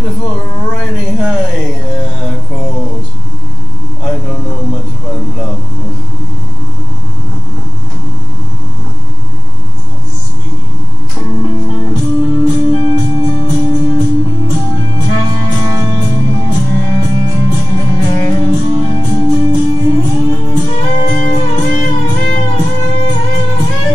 beautiful riding high uh, called I don't know much about love.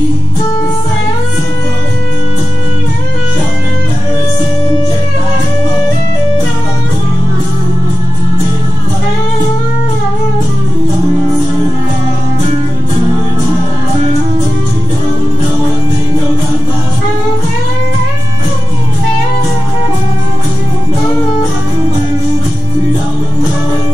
You